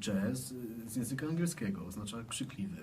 jazz z języka angielskiego, oznacza krzykliwy.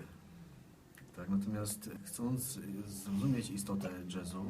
Tak, natomiast chcąc zrozumieć istotę jazzu,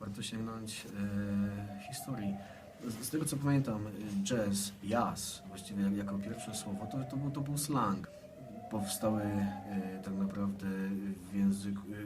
warto sięgnąć e, historii. Z, z tego co pamiętam, jazz, jazz, właściwie jak- jako pierwsze słowo, to, to, był, to był slang. Powstały e, tak naprawdę w języku, e,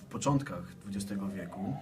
w początkach XX wieku.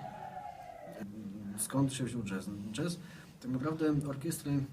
Skąd się wziął jazz? Jazz, tak naprawdę orkiestry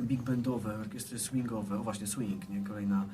big bandowe, orkiestry swingowe, o właśnie swing, nie? Kolejna,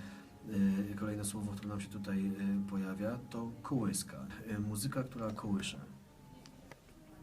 y, kolejne słowo, które nam się tutaj y, pojawia, to kołyska. Y, muzyka, która kołysze.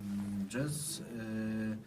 Mm, Jazz y,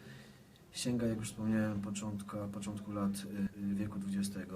sięga, jak już wspomniałem, początku, początku lat y, wieku XX.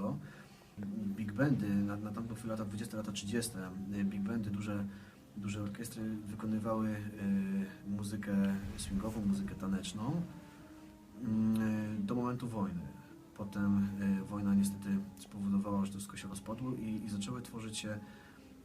Big bandy, na, na tamtą chwilę lata 20, lata 30, y, big bandy, duże, duże orkiestry wykonywały y, muzykę swingową, muzykę taneczną mm, do momentu wojny. Potem y, wojna niestety spowodowała, że to wszystko się rozpadło i, i zaczęły tworzyć się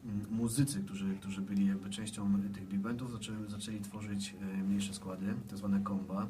mm, muzycy, którzy, którzy byli jakby częścią tych big bandów, zaczęli, zaczęli tworzyć y, mniejsze składy, tak zwane komba,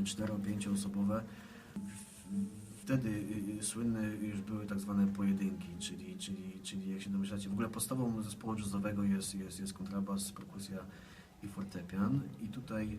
y, cztero-, pięcioosobowe. Wtedy słynne już były tak zwane pojedynki, czyli, czyli, czyli jak się domyślacie, w ogóle podstawą zespołu jazzowego jest, jest, jest kontrabas, perkusja i fortepian. I tutaj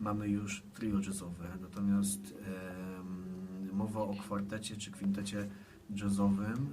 mamy już trio jazzowe, natomiast mowa o kwartecie czy kwintecie jazzowym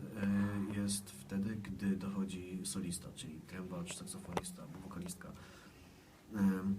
e, jest wtedy, gdy dochodzi solista, czyli trębacz, saksofonista albo wokalistka. Em,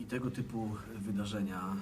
I tego typu wydarzenia,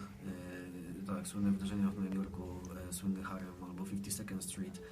e, tak, słynne wydarzenia w Nowym Jorku, e, słynny Harlem albo 52nd Street,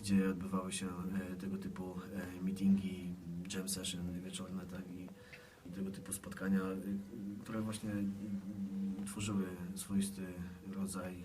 gdzie odbywały się e, tego typu e, meetingi, jam session wieczorne, tak, i tego typu spotkania, które właśnie y, tworzyły swoisty rodzaj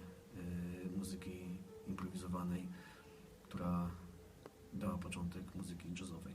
muzyki improwizowanej, która dała początek muzyki jazzowej.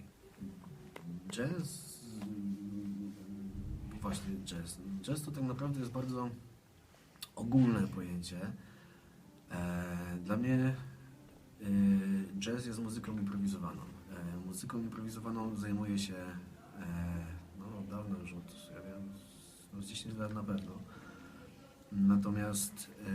Jazz, y, właśnie jazz. Jazz to tak naprawdę jest bardzo ogólne pojęcie. E, Dla mnie y, jazz jest muzyką improwizowaną. E, Muzyką improwizowaną zajmuje się e, no, dawno już od, ja wiem, no, z 10 lat na pewno. Natomiast e,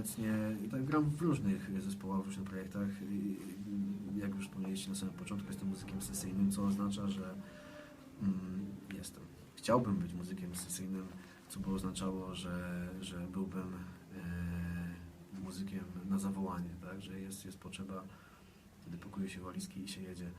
obecnie tak, gram w różnych zespołach, w różnych projektach. Jak już wspomnieliście na samym początku, jestem muzykiem sesyjnym, co oznacza, że mm, jestem. Chciałbym być muzykiem sesyjnym, co by oznaczało, że, że byłbym e, muzykiem na zawołanie, tak? że jest, jest potrzeba, wtedy pakuje się walizki i się jedzie.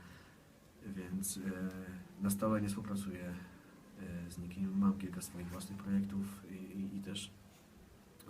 Więc e, na stałe nie współpracuję e, z nikim. Mam kilka swoich własnych projektów i, i, i też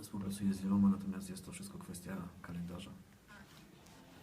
współpracuję z wieloma, natomiast jest to wszystko kwestia kalendarza.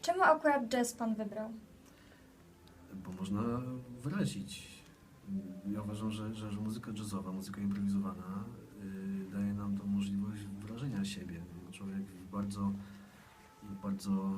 Czemu akurat jazz pan wybrał? Bo można wyrazić. Ja uważam, że, że, że muzyka jazzowa, muzyka improwizowana y, daje nam tą możliwość wyrażenia siebie. Człowiek w bardzo, w bardzo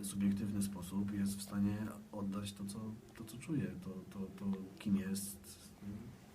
e, subiektywny sposób jest w stanie oddać to, co, to, co czuje, to, to, to kim jest.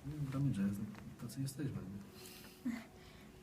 No, Gramy jazz, tacy jesteśmy.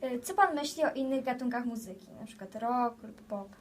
Y, Co pan myśli o innych gatunkach muzyki, na przykład rock lub pop?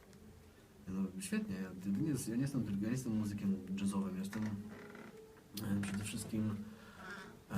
No, świetnie. Ja nie, ja, nie jestem, tylko- ja nie jestem muzykiem jazzowym. Ja Jestem e, przede wszystkim. E,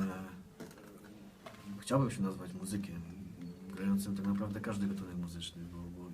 chciałbym się nazwać muzykiem, grającym tak naprawdę każdy gatunek muzyczny, bo, bo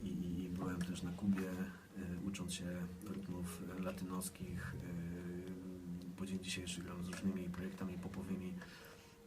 i, i, i byłem też na Kubie, e, ucząc się rytmów latynoskich. E, po dzień dzisiejszy gram z różnymi projektami popowymi.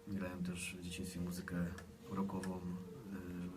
Grałem też w dzieciństwie muzykę rockową,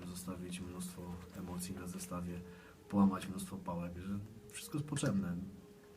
e, zostawić mnóstwo emocji na zestawie połamać mnóstwo pałek, że wszystko jest potrzebne.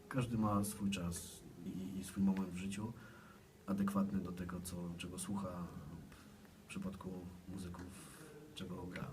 Każdy ma swój czas i, i swój moment w życiu adekwatny do tego, co, czego słucha w przypadku muzyków, czego gra.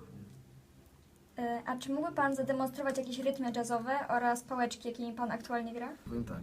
Y, A czy mógłby pan zademonstrować jakieś rytmy jazzowe oraz pałeczki, jakimi pan aktualnie gra? Powiem tak,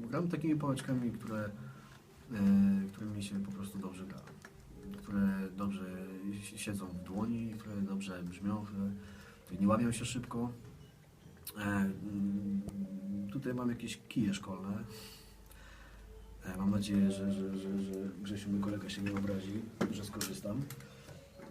gram takimi pałeczkami, które, e, którymi się po prostu dobrze gra. Siedzą w dłoni, które dobrze brzmią, które nie łamią się szybko. E, mm, tutaj mam jakieś kije szkolne. E, mam nadzieję, że, że, że, że Grzesiu, mój kolega, się nie obrazi, że skorzystam.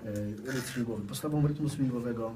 E, rytm swingowy. Podstawą rytmu swingowego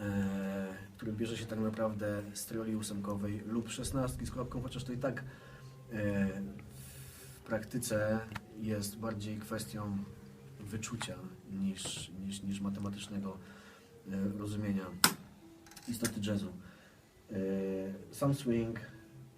e, który bierze się tak naprawdę z trioli ósemkowej lub szesnastki z kropką, chociaż to i tak e, w praktyce jest bardziej kwestią wyczucia niż, niż, niż matematycznego e, rozumienia istoty jazzu. E, Sam swing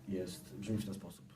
jest, brzmi w ten sposób.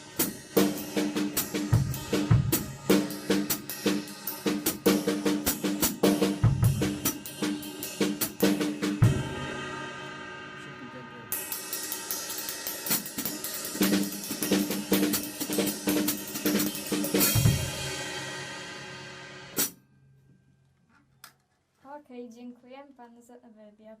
Okej, dziękuję panu za wywiad.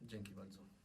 Dzięki bardzo.